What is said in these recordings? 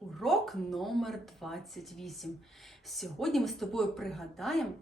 Урок номер 28. Сьогодні ми з тобою пригадаємо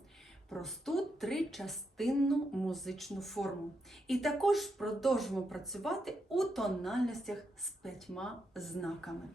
просту тричастинну музичну форму. І також продовжимо працювати у тональностях з п'ятьма знаками.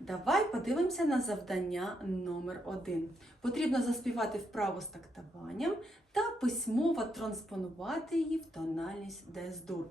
Давай подивимося на завдання номер 1 Потрібно заспівати вправу з тактуванням та письмово транспонувати її в тональність дес-дур.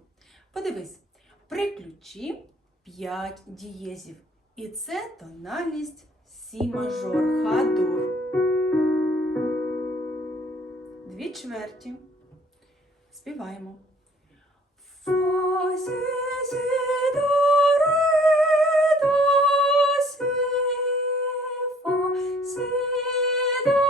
Подивись, при ключі 5 дієзів. І це тональність Сі мажор, Ха-дур. Дві чверті. Співаємо. Фа,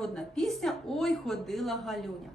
народна пісня Ой ходила Галюня.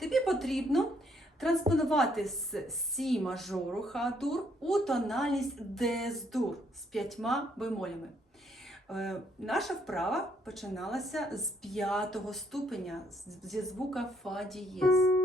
Тобі потрібно транспонувати з Сі мажору Ха-дур у тональність Дес-дур з п'ятьма бемолями. Е, Наша вправа починалася з п'ятого ступеня зі звука Фа дієз.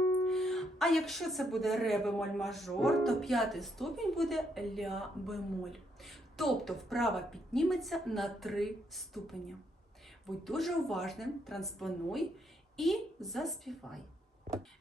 А якщо це буде ре бемоль мажор, то п'ятий ступінь буде ля бемоль. Тобто вправа підніметься на три ступеня. Будь дуже уважним, транспонуй і заспівай.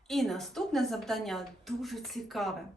І наступне завдання дуже цікаве.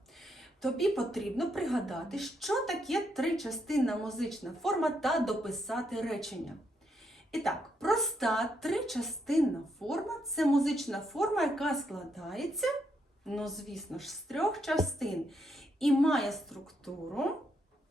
Тобі потрібно пригадати, що таке тричастинна музична форма та дописати речення. І так, проста тричастинна форма це музична форма, яка складається, ну, звісно ж, з трьох частин і має структуру,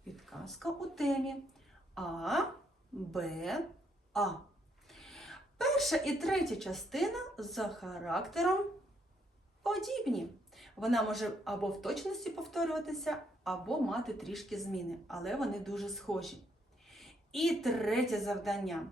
підказка у темі А, Б, А. Перша і третя частина за характером подібні. Вона може або в точності повторюватися, або мати трішки зміни, але вони дуже схожі. І третє завдання.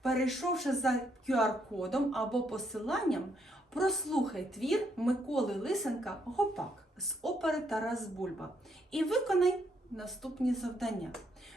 Перейшовши за QR-кодом або посиланням, прослухай твір Миколи Лисенка Гопак з опери Тарас Бульба і виконай наступні завдання.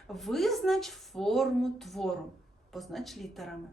Визнач форму твору, познач літерами.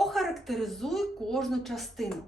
Охарактеризуй кожну частину.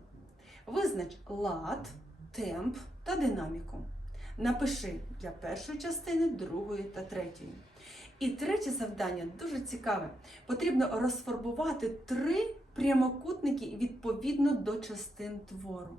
Визнач лад, темп та динаміку. Напиши для першої частини, другої та третьої. І третє завдання дуже цікаве. Потрібно розфарбувати три прямокутники відповідно до частин твору.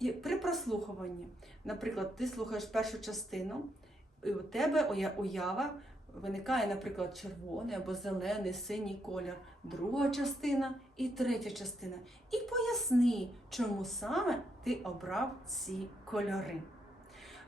І при прослухуванні, наприклад, ти слухаєш першу частину, і у тебе уява виникає, наприклад, червоний або зелений, синій колір, друга частина і третя частина. І поясни, чому саме ти обрав ці кольори.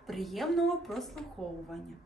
Приємного прослуховування.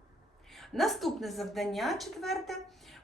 Наступне завдання, четверте.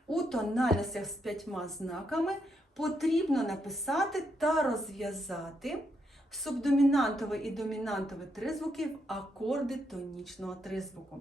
У тональностях з п'ятьма знаками потрібно написати та розв'язати субдомінантовий і домінантовий тризвуки в акорди тонічного тризвуку.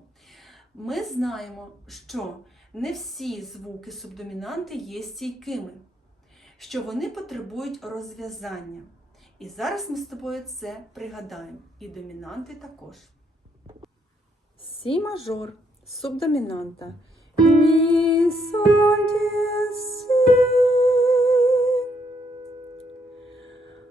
Ми знаємо, що не всі звуки субдомінанти є стійкими, що вони потребують розв'язання. І зараз ми з тобою це пригадаємо. І домінанти також. Сі мажор, субдомінанта. Мі, соль, сі.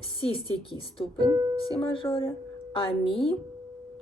Сі стійкий ступень сі мажорі, а мі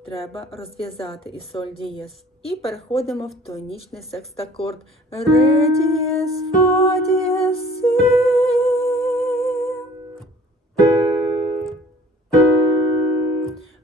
треба розв'язати і соль дієс. І переходимо в тонічний секстакорд. Ре дієс, фа дієс, сі.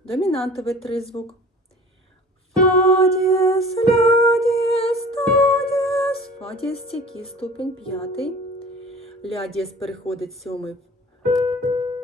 Домінантовий тризвук. Фа дієс, ля дієс, до дієс. Фа дієс стійкий ступень п'ятий. Ля дієс переходить сьомий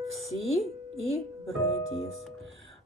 в сі і ре дієс.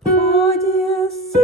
Дієс, сі.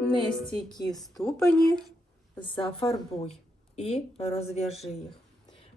Нестійкі ступені зафарбуй і розв'яжи їх.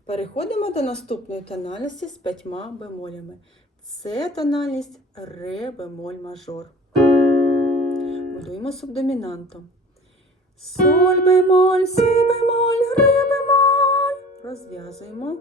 Переходимо до наступної тональності з п'ятьма бемолями. Це тональність ре бемоль мажор. Будуємо субдомінантом. Соль бемоль, сі бемоль, ре бемоль. Розв'язуємо.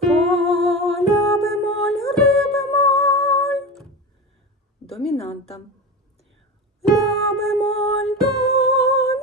Фа, ля бемоль, ре бемоль. Домінанта. ля бемоль, до,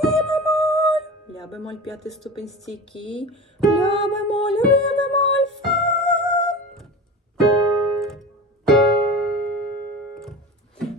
мі бемоль, ля бемоль, п'ятий ступінь стійкий, ля бемоль, ре бемоль, фа.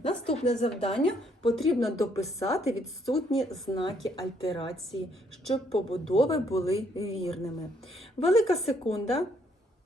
Наступне завдання потрібно дописати відсутні знаки альтерації, щоб побудови були вірними. Велика секунда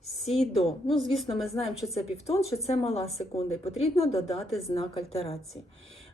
сі до. Ну, звісно, ми знаємо, що це півтон, що це мала секунда, і потрібно додати знак альтерації.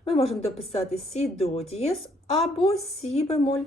Ми можемо дописати сі до дієс або сі бемоль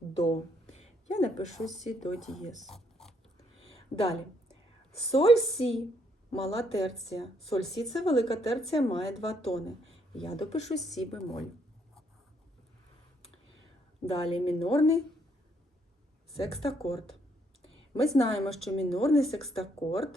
до. Я напишу сі до дієс. Далі. Соль сі мала терція. Соль сі це велика терція, має два тони. Я допишу сі бемоль. Далі мінорний секстакорд. Ми знаємо, що мінорний секстакорд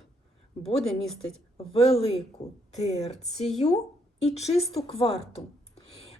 буде містити велику терцію і чисту кварту.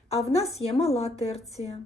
А в нас є мала терція.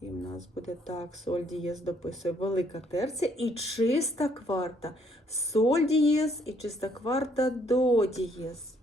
І в нас буде так, соль дієс дописує велика терція і чиста кварта. Соль дієс і чиста кварта до дієс.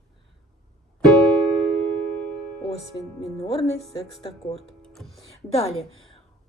Ось він, мінорний секстакорд. Далі,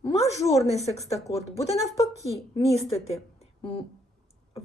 мажорний секстакорд буде навпаки містити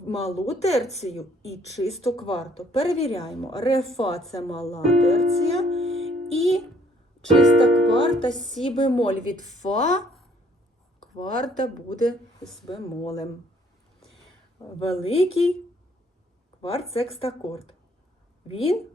малу терцію і чисту кварту. Перевіряємо. Ре-фа це мала терція і чиста кварта сі бемоль. Від фа кварта буде з бемолем. Великий кварт секстакорд. Він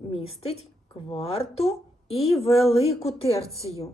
містить кварту і велику терцію.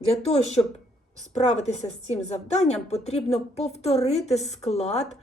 Для того, щоб справитися з цим завданням, потрібно повторити склад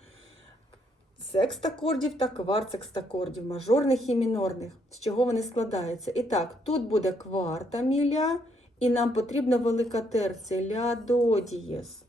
секстакордів та кварт-секстакордів, мажорних і мінорних, з чого вони складаються. І так, тут буде кварта міля, і нам потрібна велика терція ля до дієс.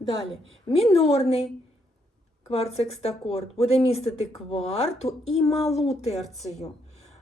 Далі, мінорний кварт-секстакорд буде містити кварту і малу терцію.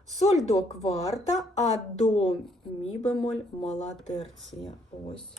Соль до кварта, а до мі бемоль мала терція. Ось.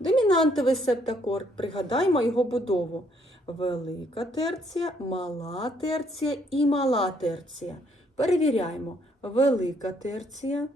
Домінантовий септакорд. Пригадаємо його будову. Велика терція, мала терція і мала терція. Перевіряємо. Велика терція,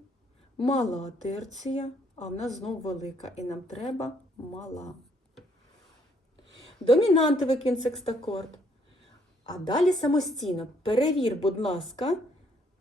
мала терція, а в нас знову велика. І нам треба мала. Домінантовий квінсекстакорд. А далі самостійно перевір, будь ласка,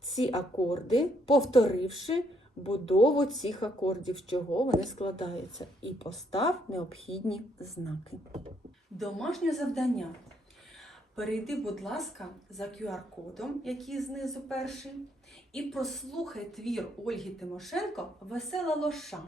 ці акорди, повторивши будову цих акордів, з чого вони складаються, і постав необхідні знаки. Домашнє завдання. Перейди, будь ласка, за QR-кодом, який знизу перший, і прослухай твір Ольги Тимошенко Весела лоша.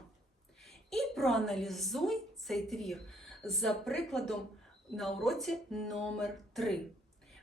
І проаналізуй цей твір за прикладом на уроці номер 3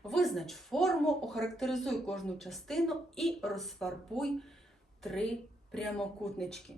Визнач форму, охарактеризуй кожну частину і розфарбуй три прямокутнички.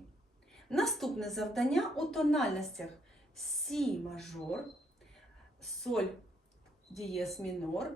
Наступне завдання у тональностях Сі мажор, соль дієс мінор,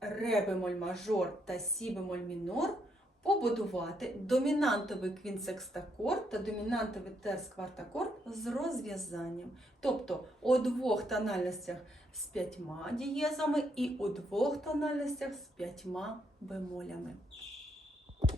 ре бемоль мажор та сі бемоль мінор побудувати домінантовий квінсекстакорд та домінантовий терс-квартакорд з розв'язанням. Тобто у двох тональностях з п'ятьма дієзами і у двох тональностях з п'ятьма бемолями.